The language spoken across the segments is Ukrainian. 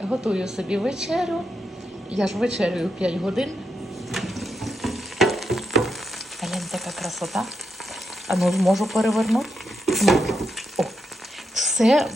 Готую собі вечерю. Я ж вечерюю 5 годин. Гляньте, яка красота. А ну зможу перевернути? Зможу. О, все,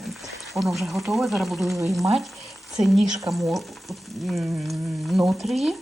воно вже готове, зараз буду виймати. Це ніжка нутрії.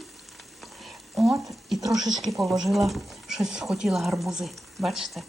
От, і трошечки положила, щось хотіла гарбузи. Бачите?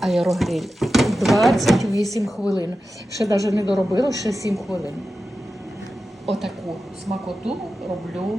Аерогриль. 28 хвилин. Ще навіть не доробила, ще 7 хвилин. Отаку смакоту роблю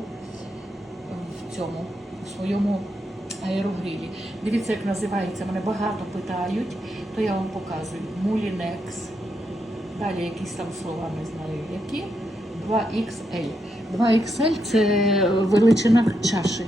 в цьому, в своєму аерогрилі. Дивіться, як називається. Мене багато питають, то я вам показую. Мулінекс. Далі якісь там слова не знаю які. 2XL. 2XL це величина чаші.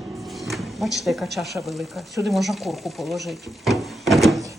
Бачите, яка чаша велика. Сюди можна курку положити.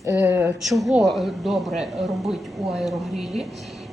Е, Чого добре робити у аерогрілі?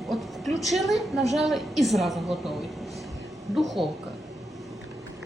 От включили, нажали і зразу готовий. Духовка.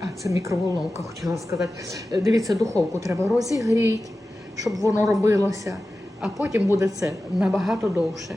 А, це мікроволновка, хотіла сказати. Дивіться, духовку треба розігріти, щоб воно робилося, а потім буде це набагато довше.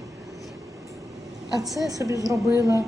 А це собі зробила,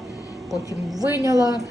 потім виняла,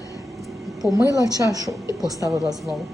помила чашу і поставила знову.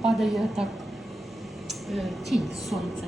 Падає так е, тінь сонця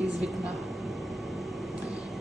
із вікна.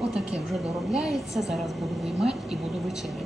Отаке вже доробляється. Зараз буду виймати і буду вечеряти.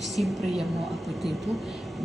Всім приємного апетиту.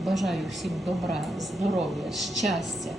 Бажаю всім добра, здоров'я, щастя.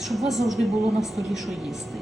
Щоб у вас завжди було на столі, що їсти.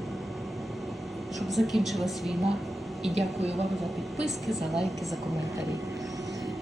Щоб закінчилась війна. І дякую вам за підписки, за лайки, за коментарі.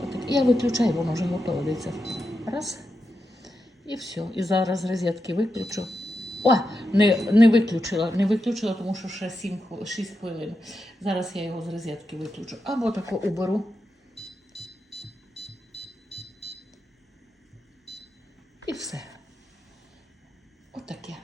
Отак. Я виключаю, воно вже готове. Раз. І все. І зараз розетки виключу. О, не, не виключила, не виключила, тому що ще 7, 6 хвилин. Зараз я його з розетки виключу. Або тако уберу. І все. Отаке.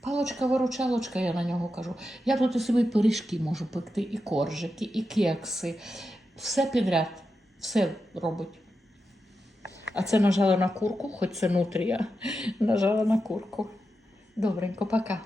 Палочка-виручалочка, я на нього кажу. Я тут і собі пиріжки можу пекти, і коржики, і кекси. Все підряд, все робить. А це нажала на курку, хоч це нутрія. Нажала на курку. Добренько, пока.